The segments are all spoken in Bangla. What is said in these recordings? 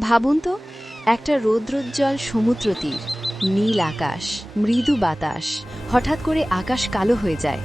ভাবুন তো, একটা রৌদ্রোজ্জ্বল সমুদ্র তীর নীল আকাশ, মৃদু বাতাস, হঠাৎ করে আকাশ কালো হয়ে যায়,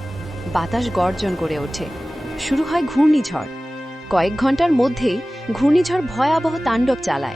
বাতাস গর্জন করে ওঠে, শুরু হয় ঘূর্ণিঝড়। কয়েক ঘণ্টার মধ্যেই ঘূর্ণিঝড় ভয়াবহ তাণ্ডব চালায়,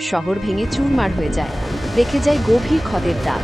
শহর ভেঙে চুরমার হয়ে যায়, রেখে যায় গভীর ক্ষতের দাগ।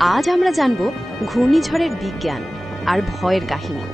আজ আমরা জানব ঘূর্ণিঝড়ের বিজ্ঞান আর ভয়ের কাহিনী।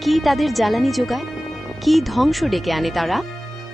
কি তাদের জ্বালানি যোগায়? কি ধ্বংস ডেকে আনে তারা?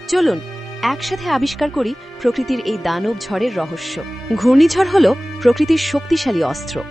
চলুন একসাথে আবিষ্কার করি প্রকৃতির এই দানব ঝড়ের রহস্য। ঘূর্ণিঝড় হল প্রকৃতির শক্তিশালী অস্ত্র।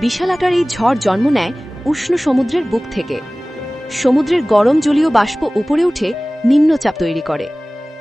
বিশাল আকার এই ঝড় জন্ম নেয় উষ্ণ সমুদ্রের বুক থেকে। সমুদ্রের গরম জলীয় বাষ্প উপরে উঠে নিম্নচাপ তৈরি করে।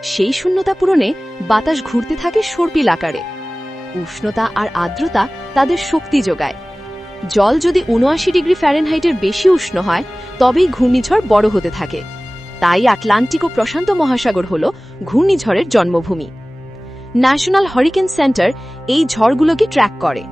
সেই শূন্যতা পূরণে বাতাস ঘুরতে থাকে সর্পিল আকারে। উষ্ণতা আর আর্দ্রতা তাদের শক্তি যোগায়। জল যদি উনআশি ডিগ্রি ফ্যারেনহাইটের বেশি উষ্ণ হয়, তবেই ঘূর্ণিঝড় বড় হতে থাকে। তাই আটলান্টিক ও প্রশান্ত মহাসাগর হল ঘূর্ণিঝড়ের জন্মভূমি। ন্যাশনাল হরিকেন সেন্টার এই ঝড়গুলোকে ট্র্যাক করে।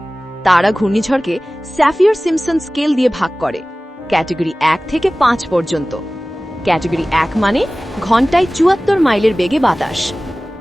তারা ঘূর্ণিঝড়কে স্যাফিয়ার সিমসন স্কেল দিয়ে ভাগ করে। ক্যাটেগরি এক থেকে পাঁচ পর্যন্ত। ক্যাটেগরি এক মানে ঘন্টায় চুয়াত্তর মাইলের বেগে বাতাস।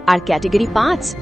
আর ক্যাটেগরি পাঁচ,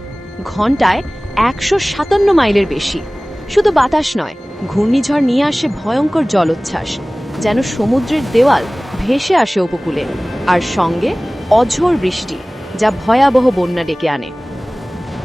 ঘন্টায় একশো সাতান্ন মাইলের বেশি। শুধু বাতাস নয়, ঘূর্ণিঝড় নিয়ে আসে ভয়ঙ্কর জলোচ্ছ্বাস। যেন সমুদ্রের দেওয়াল ভেসে আসে উপকূলে, আর সঙ্গে অঝোর বৃষ্টি, যা ভয়াবহ বন্যা ডেকে আনে।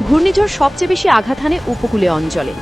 ঘূর্ণিঝড় সবচেয়ে বেশি আঘাত হানে উপকূলে অঞ্চলে।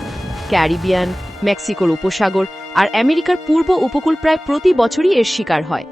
ক্যারিবিয়ান, মেক্সিকোর উপসাগর আর আমেরিকার পূর্ব উপকূল প্রায় প্রতি বছরই এর শিকার হয়।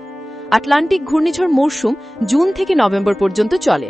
আটলান্টিক ঘূর্ণিঝড় মরশুম জুন থেকে নভেম্বর পর্যন্ত চলে।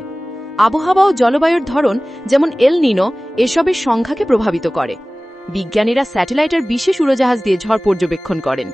আবহাওয়া ও জলবায়ুর ধরন যেমন এল নিনো এসবের সংখ্যাকে প্রভাবিত করে। বিজ্ঞানীরা স্যাটেলাইটের বিশেষ উড়োজাহাজ দিয়ে ঝড় পর্যবেক্ষণ করেন।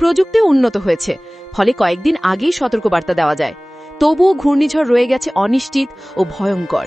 প্রযুক্তিও উন্নত হয়েছে, ফলে কয়েকদিন আগেই সতর্কবার্তা দেওয়া যায়। তবুও ঘূর্ণিঝড় রয়ে গেছে অনিশ্চিত ও ভয়ঙ্কর।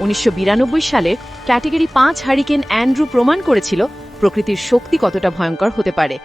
উনিশশো সালে ক্যাটেগরি পাঁচ হারিকেন অ্যান্ড্রু প্রমাণ করেছিল প্রকৃতির শক্তি কতটা ভয়ঙ্কর হতে পারে।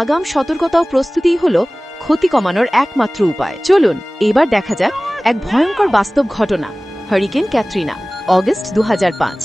আগাম সতর্কতা ও প্রস্তুতিই হল ক্ষতি কমানোর একমাত্র উপায়। চলুন, এবার দেখা যাক এক ভয়ঙ্কর বাস্তব ঘটনা, হারিকেন ক্যাথরিনা অগস্ট দু হাজার পাঁচ।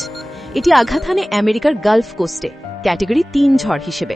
এটি আঘাত হানে আমেরিকার গালফ কোস্টে, ক্যাটেগরি তিন ঝড় হিসেবে।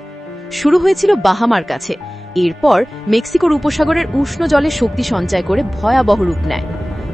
শুরু হয়েছিল বাহামার কাছে। এরপর মেক্সিকোর উপসাগরের উষ্ণ জলে শক্তি সঞ্চয় করে ভয়াবহ রূপ নেয়।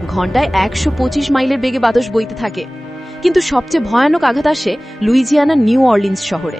ঘন্টায় একশো পঁচিশ মাইলের বেগে বাতাস বইতে থাকে। কিন্তু সবচেয়ে ভয়ানক আঘাত আসে লুইজিয়ানা নিউ অর্লিন্স শহরে।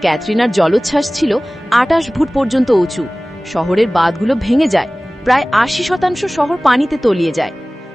ক্যাথরিনার জলোচ্ছ্বাস ছিল আটাশ ফুট পর্যন্ত উঁচু। শহরের বাঁধগুলো ভেঙে যায়, প্রায় আশি শতাংশ শহর পানিতে তলিয়ে যায়।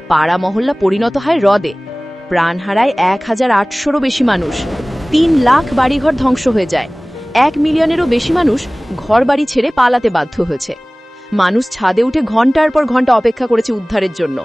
পাড়া মহল্লা পরিণত হয় হ্রদে। প্রাণ হারায় এক হাজার আটশোরও বেশি মানুষ, তিন লাখ বাড়িঘর ধ্বংস হয়ে যায়। এক মিলিয়নেরও বেশি মানুষ ঘরবাড়ি ছেড়ে পালাতে বাধ্য হয়েছে। মানুষ ছাদে উঠে ঘণ্টার পর ঘণ্টা অপেক্ষা করেছে উদ্ধারের জন্য।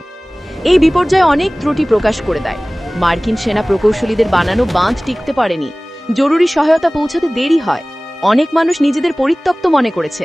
এই বিপর্যয় অনেক ত্রুটি প্রকাশ করে দেয়। মার্কিন সেনা প্রকৌশলীদের বানানো বাঁধ টিকতে পারেনি। জরুরি সহায়তা পৌঁছাতে দেরি হয়। অনেক মানুষ নিজেদের পরিত্যক্ত মনে করেছে।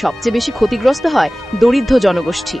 সবচেয়ে বেশি ক্ষতিগ্রস্ত হয় দরিদ্র জনগোষ্ঠী।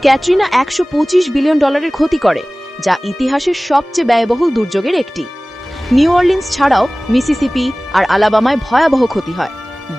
ক্যাটরিনা একশো পঁচিশ বিলিয়ন ডলারের ক্ষতি করে, যা ইতিহাসের সবচেয়ে ব্যয়বহুল দুর্যোগের একটি। নিউ অর্লিন্স ছাড়াও মিসিসিপি আর আলাবামায় ভয়াবহ ক্ষতি হয়।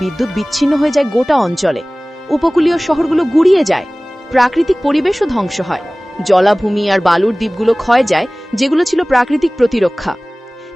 বিদ্যুৎ বিচ্ছিন্ন হয়ে যায় গোটা অঞ্চলে। উপকূলীয় শহরগুলো গুড়িয়ে যায়। প্রাকৃতিক পরিবেশও ধ্বংস হয়। জলাভূমি আর বালুর দ্বীপগুলো ক্ষয় যায়, যেগুলো ছিল প্রাকৃতিক প্রতিরক্ষা।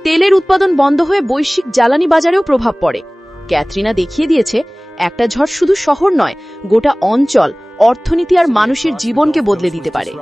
তেলের উৎপাদন বন্ধ হয়ে বৈশ্বিক জ্বালানি বাজারেও প্রভাব পড়ে। ক্যাথরিনা দেখিয়ে দিয়েছে, একটা ঝড় শুধু শহর নয়, গোটা অঞ্চল, অর্থনীতি আর মানুষের জীবনকে বদলে দিতে পারে।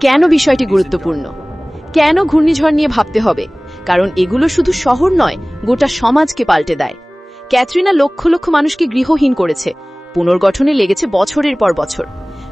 কেন বিষয়টি গুরুত্বপূর্ণ? কেন ঘূর্ণিঝড় নিয়ে ভাবতে হবে? কারণ এগুলো শুধু শহর নয়, গোটা সমাজকে পাল্টে দেয়। ক্যাথরিনা লক্ষ লক্ষ মানুষকে গৃহহীন করেছে। পুনর্গঠনে লেগেছে বছরের পর বছর।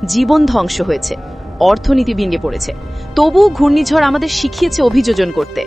জীবন ধ্বংস হয়েছে। অর্থনীতি ভেঙে পড়েছে। তবুও ঘূর্ণিঝড় আমাদের শিখিয়েছে অভিযোজন করতে।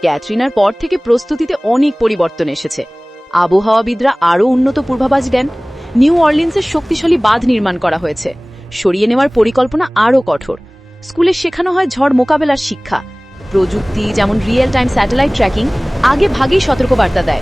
ক্যাথরিনার পর থেকে প্রস্তুতিতে অনেক পরিবর্তন এসেছে। আবহাওয়াবিদরা আরও উন্নত পূর্বাভাস দেন। নিউ অর্লিন্সের শক্তিশালী বাঁধ নির্মাণ করা হয়েছে। সরিয়ে নেওয়ার পরিকল্পনা আরও কঠোর। স্কুলে শেখানো হয় ঝড় মোকাবেলার শিক্ষা। প্রযুক্তি যেমন রিয়েল টাইম স্যাটেলাইট ট্র্যাকিং আগে ভাগেই সতর্কবার্তা দেয়।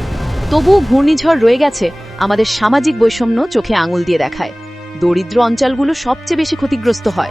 তবুও ঘূর্ণিঝড় রয়ে গেছে আমাদের সামাজিক বৈষম্য চোখে আঙুল দিয়ে দেখায়। দরিদ্র অঞ্চলগুলো সবচেয়ে বেশি ক্ষতিগ্রস্ত হয়।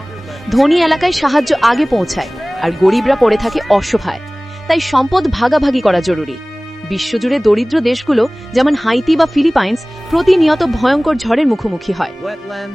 ধনী এলাকায় সাহায্য আগে পৌঁছায় আর গরিবরা পড়ে থাকে অসহায়। তাই সম্পদ ভাগাভাগি করা জরুরি। বিশ্বজুড়ে দরিদ্র দেশগুলো যেমন হাইতি বা ফিলিপাইন্স প্রতিনিয়ত ভয়ঙ্কর ঝড়ের মুখোমুখি হয়।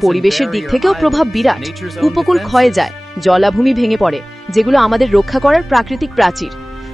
পরিবেশের দিক থেকেও প্রভাব বিরাট। উপকূল ক্ষয়ে যায়। জলাভূমি ভেঙে পড়ে, যেগুলো আমাদের রক্ষা করার প্রাকৃতিক প্রাচীর।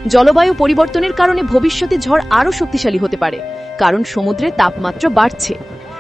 জলবায়ু পরিবর্তনের কারণে ভবিষ্যতে ঝড় আরও শক্তিশালী হতে পারে, কারণ সমুদ্রে তাপমাত্রা বাড়ছে।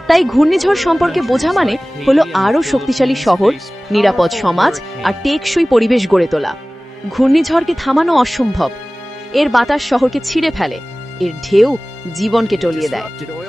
তাই ঘূর্ণিঝড় সম্পর্কে বোঝা মানে হলো আরও শক্তিশালী শহর, নিরাপদ সমাজ আর টেকসই পরিবেশ গড়ে তোলা। ঘূর্ণিঝড়কে থামানো অসম্ভব। এর বাতাস শহরকে ছিঁড়ে ফেলে, এর ঢেউ জীবনকে টলিয়ে দেয়।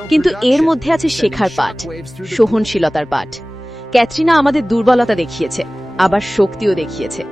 কিন্তু এর মধ্যে আছে শেখার পাঠ, সহনশীলতার পাঠ। ক্যাটরিনা আমাদের দুর্বলতা দেখিয়েছে। আবার শক্তিও দেখিয়েছে।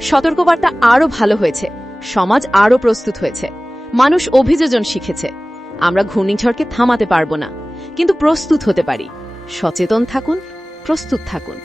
সতর্কবার্তা আরও ভালো হয়েছে। সমাজ আরও প্রস্তুত হয়েছে। মানুষ অভিযোজন শিখেছে। আমরা ঘূর্ণিঝড়কে থামাতে পারব না। কিন্তু প্রস্তুত হতে পারি। সচেতন থাকুন, প্রস্তুত থাকুন।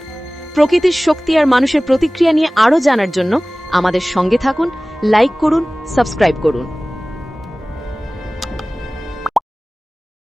প্রকৃতির শক্তি আর মানুষের প্রতিক্রিয়া নিয়ে আরও জানার জন্য আমাদের সঙ্গে থাকুন, লাইক করুন, সাবস্ক্রাইব করুন।